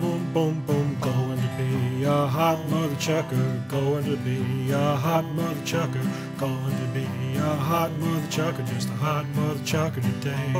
boom, boom, boom. Going to be a hot mother chucker. Going to be a hot mother chucker. Going to be a hot mother chucker. Just a hot mother chucker today.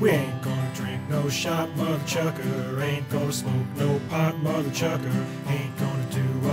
We ain't gonna drink no shot, mother chucker. Ain't gonna smoke no pot, mother chucker. Ain't gonna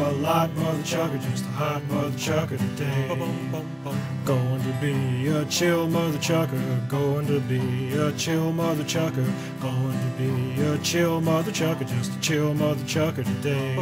a lot, mother chucker. Just a hot mother chucker today. Going to be a chill mother chucker. Going to be a chill mother chucker. Going to be a chill mother chucker. Just a chill mother chucker today.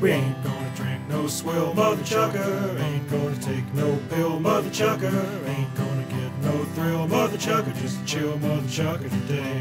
We ain't gonna drink no swill, mother chucker. Ain't gonna take no pill, mother chucker. Ain't gonna get no thrill, mother chucker. Just chill mother chucker today.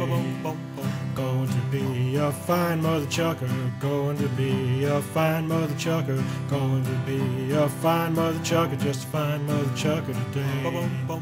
Going to be a fine mother chucker. Going to be a fine mother chucker. Going to be a fine mother chucker. Just a fine mother chucker today.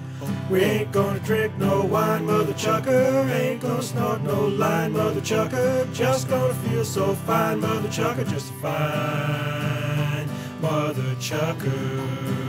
We ain't gonna drink no wine, mother chucker. Ain't gonna snort no line, mother chucker. Just gonna feel so fine, mother chucker. Just a fine mother chucker.